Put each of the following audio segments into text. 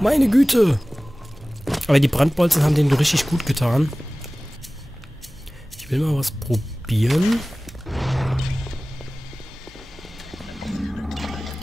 Meine Güte. Aber die Brandbolzen haben den richtig gut getan. Ich will mal was probieren.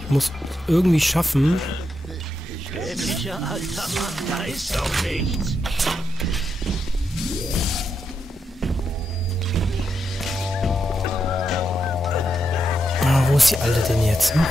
Ich muss irgendwie schaffen. Ah, wo ist die Alte denn jetzt? Hm?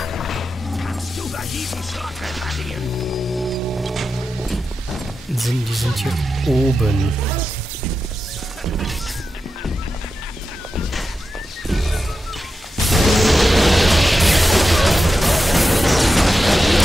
Sind, die sind hier oben.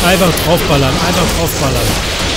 Einfach draufballern, einfach draufballern.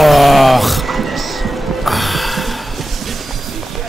Och.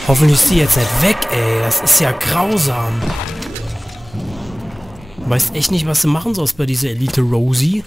Hoffentlich ist die jetzt nicht weg, ey. Das ist ja grausam. Du weißt echt nicht, was du machen sollst bei dieser Elite Rosie.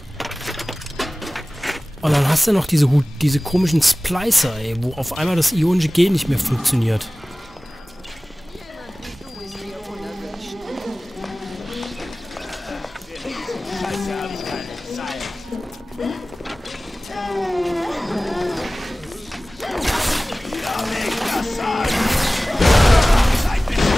Und dann hast du noch diese, diese komischen Splicer, ey, wo auf einmal das ionische Gen nicht mehr funktioniert.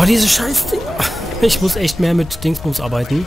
Oh, diese Scheißdinger. Ich muss echt mehr mit Dingsbums arbeiten.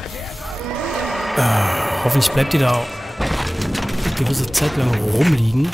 Äh, hoffentlich bleibt die da eine gewisse Zeit lang rumliegen.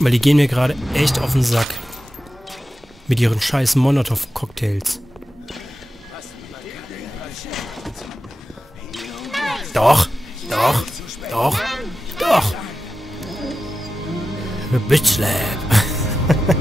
Weil die gehen mir gerade echt auf den Sack. Mit ihren scheiß Monotov-Cocktails. Doch, doch, doch, doch. Bitch Slap.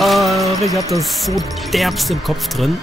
Ach, ich hab das so derbst im Kopf drin.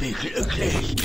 Bin glücklich.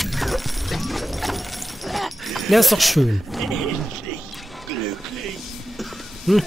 Ja, ist doch schön. Endlich glücklich.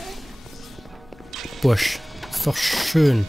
Bursch. Ist doch schön.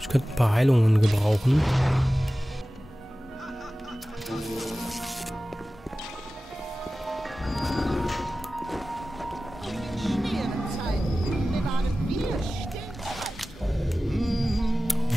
Ich könnte ein paar Heilungen gebrauchen.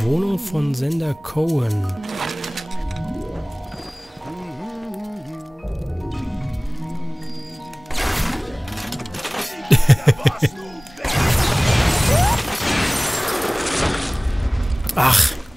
Wohnung von Sender Cohen.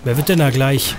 Wer wird denn da gleich?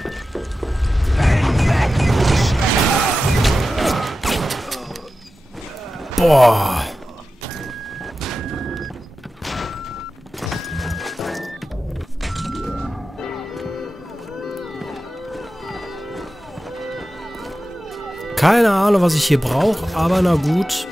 Boah. Keine Ahnung, was ich hier brauche, aber na gut.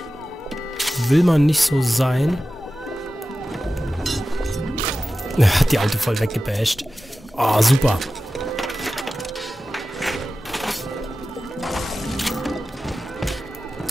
Will man nicht so sein. Hat die alte voll weggebasht. Ah, super.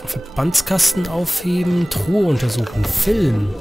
Verbandskasten aufheben, Truhe untersuchen, Film.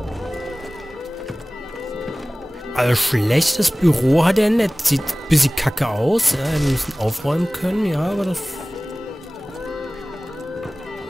Also schlechtes Büro hat er nicht. Sieht ein bisschen kacke aus. Ja, wir müssen aufräumen können, ja, aber das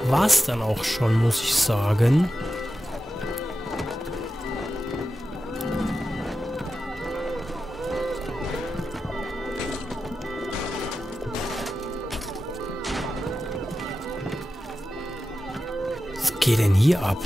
war's dann auch schon, muss ich sagen. Geht denn hier ab?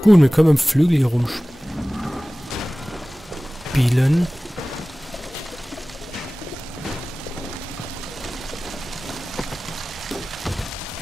Gut, wir können mit dem Flügel hier rumspielen.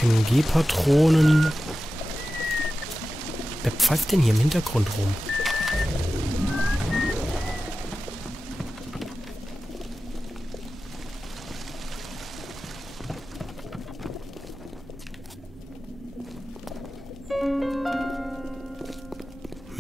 MG-Patronen. Wer pfeift denn hier im Hintergrund rum?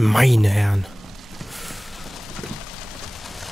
Meine Herren.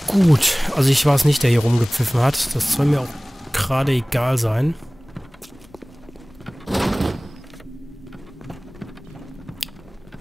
Gut, also ich war es nicht, der hier rumgepfiffen hat. Das soll mir auch gerade egal sein.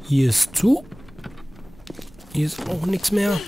Hier ist zu. Hier ist auch nichts mehr.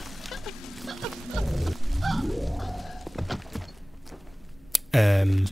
Ähm.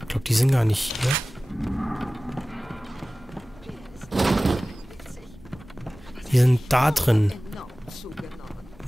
Ich glaube, die sind gar nicht hier. Die sind da drin.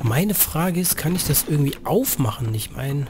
Meine Frage ist, kann ich das irgendwie aufmachen? Ich meine,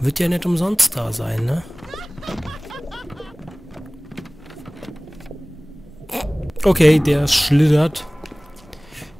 wird ja nicht umsonst da sein, ne? Okay, der schlittert.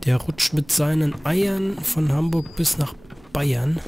Der rutscht mit seinen Eiern von Hamburg bis nach Bayern.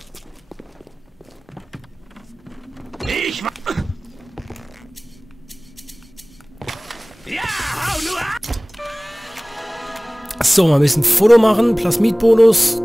So, mal ein bisschen Foto machen. Plasmidbonus.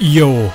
Jo.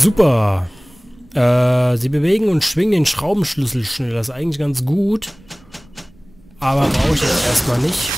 Super. Äh, sie bewegen und schwingen den Schraubenschlüssel schnell. Das ist eigentlich ganz gut. Aber brauche ich jetzt erstmal nicht.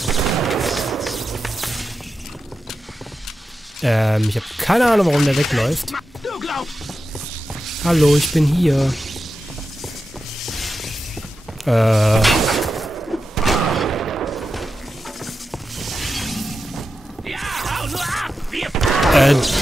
Ähm, ich habe keine Ahnung, warum der wegläuft. Hallo, ich bin hier. Äh, äh,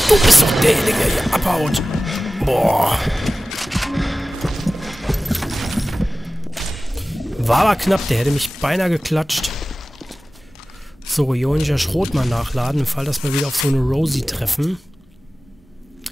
du bist doch derjenige, der hier abhaut. Boah. War aber knapp, der hätte mich beinahe geklatscht. So, ionischer Schrot mal nachladen, im Fall, dass wir wieder auf so eine Rosie treffen.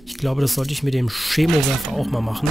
Ich glaube, das sollte ich mit dem Chemowerfer auch mal machen.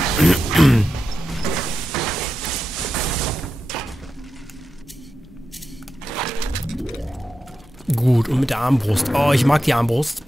Gut, und mit der Armbrust. Oh, ich mag die Armbrust.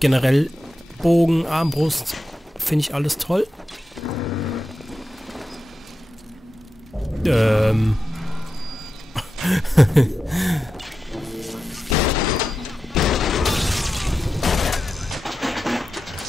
Generell Bogen, Armbrust, finde ich alles toll. Ähm.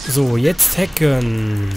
so, jetzt hacken.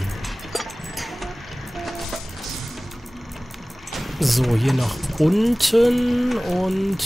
So, hier nach unten und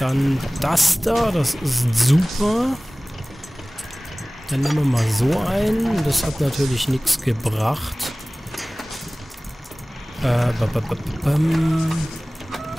dann das da, das ist super. Dann nehmen wir mal so ein. Das hat natürlich nichts gebracht. Äh, ba, ba, ba.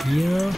Hier.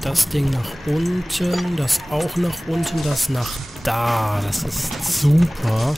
Das Ding nach unten. Das auch nach unten. Das nach da. Das ist super.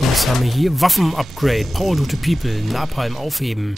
Was haben wir hier? Waffen-Upgrade. Power to the People. Napalm aufheben.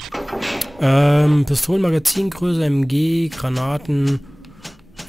Ähm, Pistolenmagazingröße, MG, Granaten,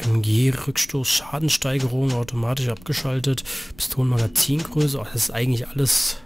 MG, Rückstoß, Schadensteigerung, automatisch abgeschaltet. Pistolenmagazingröße, oh, das ist eigentlich alles...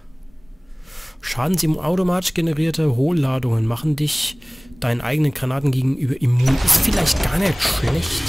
Schadensimmun automatisch generierte Hohlladungen machen dich deinen eigenen Granaten gegenüber immun. Ist vielleicht gar nicht schlecht.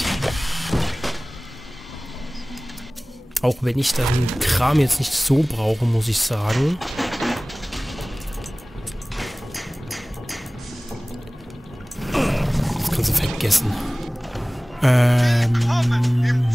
Auch wenn ich den Kram jetzt nicht so brauche, muss ich sagen. Vergessen. Ähm,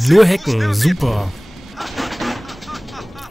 nur hacken, super.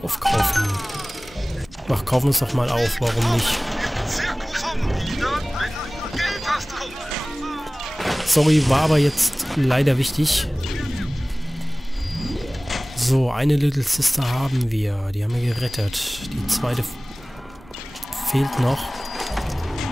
Aufkaufen. Ach, kaufen wir es doch mal auf, warum nicht? Sorry, war aber jetzt leider wichtig. So, eine Little Sister haben wir. Die haben wir gerettet. Die zweite fehlt noch.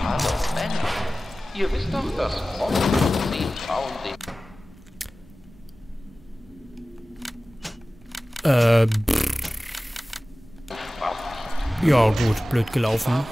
Hallo Männer, ihr wisst doch, dass Schauen Sie. Äh. Ja, gut, blöd gelaufen.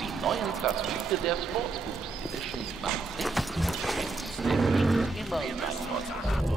Die neuen Prospekte der Sportsbooks Edition machen immer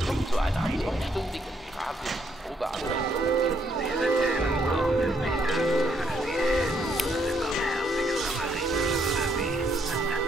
um zu einer vollständigen gratis Probeanwendung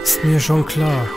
Ist mir schon klar.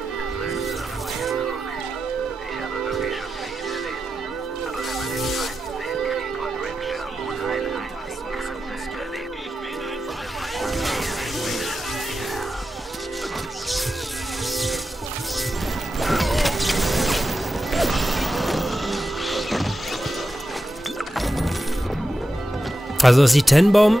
Also, dass die Tenbaum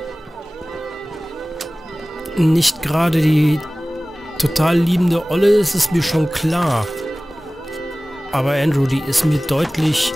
nicht gerade die total liebende Olle ist, ist mir schon klar. Aber Andrew, die ist mir deutlich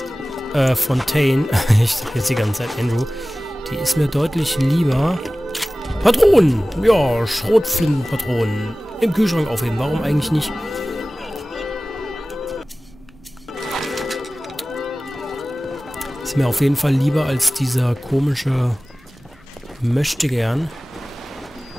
äh, Fontaine, ich sag jetzt die ganze Zeit Andrew, die ist mir deutlich lieber. Patronen! Ja, Schrotflintenpatronen. Im Kühlschrank aufheben. Warum eigentlich nicht? Ist mir auf jeden Fall lieber als dieser komische Möchtegern,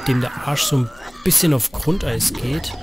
dem der Arsch so ein bisschen auf Grundeis geht.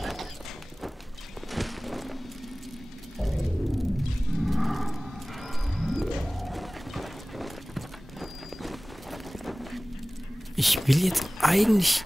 Ich will jetzt eigentlich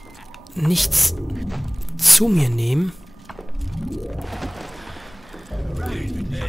nichts zu mir nehmen.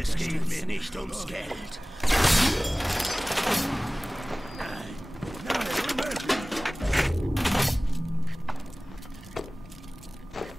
Es geht mir nicht ums Geld.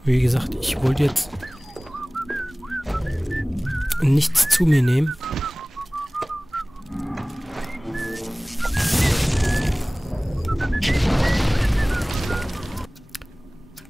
Wie gesagt, ich wollte jetzt nichts zu mir nehmen.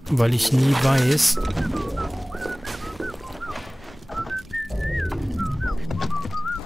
Weil ich nie weiß,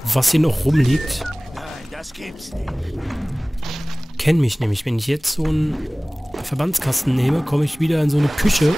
was hier noch rumliegt. Nein, das gibt's nicht. Kenn mich nämlich. Wenn ich jetzt so einen Verbandskasten nehme, komme ich wieder in so eine Küche.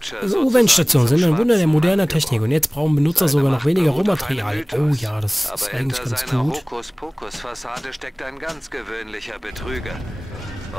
Also sozusagen U-Wend-Stationen sind ein Wunder der modernen Technik und jetzt brauchen Benutzer sogar noch weniger Rohmaterial. Oh ja, das ist eigentlich ganz gut. Hokuspokus-Fassade steckt ein ganz gewöhnlicher Betrüger.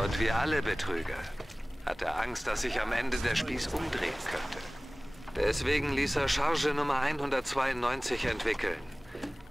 Und wie alle Betrüger hat er Angst, dass sich am Ende der Spieß umdrehen könnte. Deswegen ließ er Charge Nummer 192 entwickeln.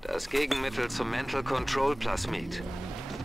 Das Gegenmittel zum Mental Control Plasmid.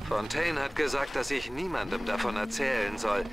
Fontaine hat gesagt, dass ich niemandem davon erzählen soll.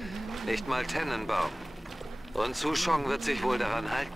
Nicht mal Tennenbaum. Und Zuchong wird sich wohl daran halten.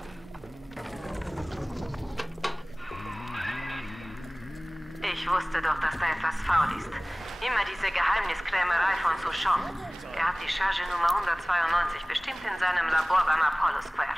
Ich wusste doch, dass da etwas faul ist. Immer diese Geheimniskrämerei von Souchon. Er hat die Charge Nummer 192 bestimmt in seinem Labor beim Apollo Square.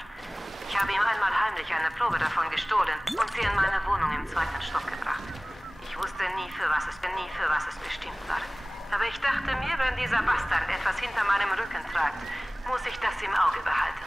Ich habe ihm einmal heimlich eine Probe davon gestohlen und sie in meine Wohnung im zweiten Stock gebracht. Ich wusste nie, für was es, nie für was es bestimmt war. Aber ich dachte mir, wenn dieser Bastard etwas hinter meinem Rücken tragt, muss ich das im Auge behalten.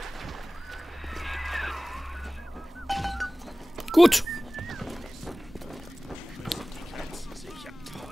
Gut.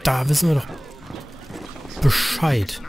Da wissen wir doch Bescheid.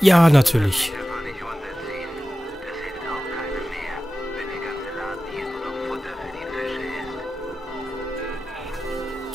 Ja, natürlich.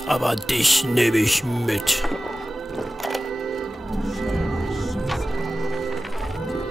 Aber dich nehme ich mit.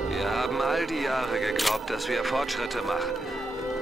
Wir haben all die Jahre geglaubt, dass wir Fortschritte machen.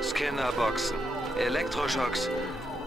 Skinnerboxen, Elektroschocks.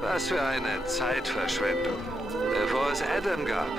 Was für eine Zeitverschwendung. Bevor es Adam gab,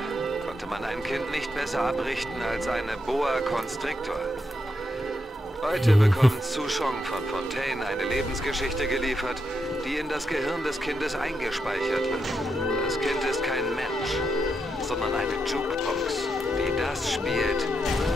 konnte man ein Kind nicht besser abrichten als eine Boa Constrictor. Heute bekommt Zuchong von Fontaine eine Lebensgeschichte geliefert, die in das Gehirn des Kindes eingespeichert wird. Das Kind ist kein Mensch, sondern eine Jukebox, die das spielt,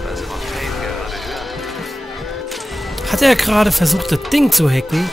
was Fontaine gerade hört. Hat er gerade versucht, das Ding zu hacken?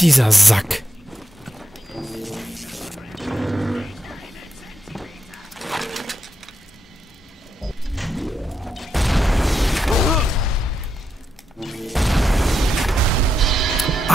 Dieser Sack.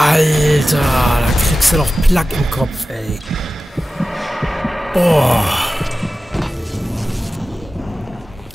Alter, da kriegst du doch Plack im Kopf, ey. Boah.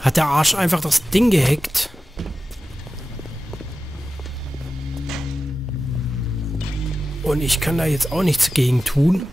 Hat der Arsch einfach das Ding gehackt? Und ich kann da jetzt auch nichts gegen tun.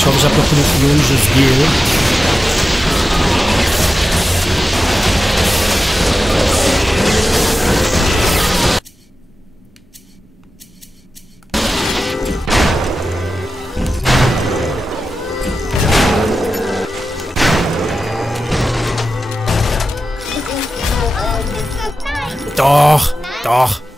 Ich hoffe, ich habe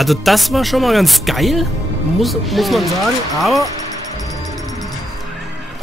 Also das war schon mal ganz geil, muss, muss man sagen, aber...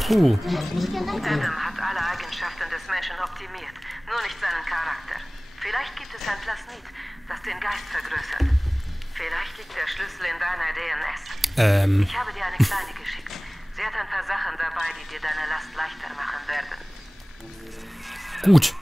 Puh. Adam hat alle Eigenschaften des Menschen optimiert, nur nicht seinen Charakter. Vielleicht gibt es ein Plasmid, das den Geist vergrößert. Vielleicht liegt der Schlüssel in deiner DNS. Ähm, Ich habe dir eine kleine geschickt. Sie hat ein paar Sachen dabei, die dir deine Last leichter machen werden. gut.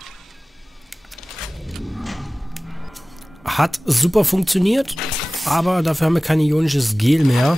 Hat super funktioniert, aber dafür haben wir kein ionisches Gel mehr.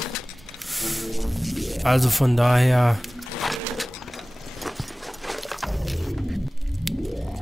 Also von daher...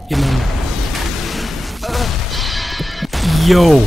Immer... Yo!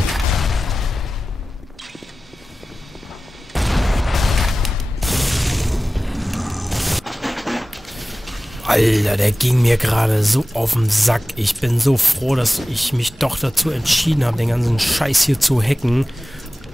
Alter, der ging mir gerade so auf den Sack. Ich bin so froh, dass ich mich doch dazu entschieden habe, den ganzen Scheiß hier zu hacken.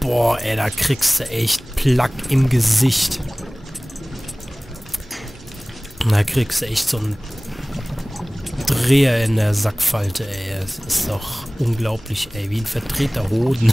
Boah, ey, da kriegst du echt Plack im Gesicht. Da kriegst du echt so einen Dreher in der Sackfalte, ey. Das ist doch unglaublich, ey. Wie ein verdrehter Hoden.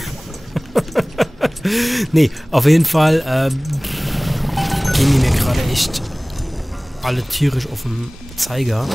nee, auf jeden Fall ähm, gehen die mir gerade echt alle tierisch auf dem Zeiger.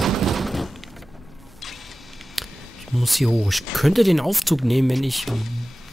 Ich muss hier hoch. Ich könnte den Aufzug nehmen, wenn ich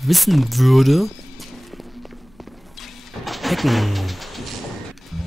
wissen würde. Hacken.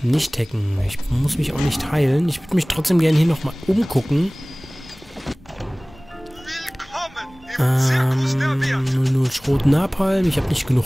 Nicht hacken. Ich muss mich auch nicht heilen. Ich würde mich trotzdem gerne hier nochmal umgucken. Ähm, 00 Schrot Napalm. Ich habe nicht genug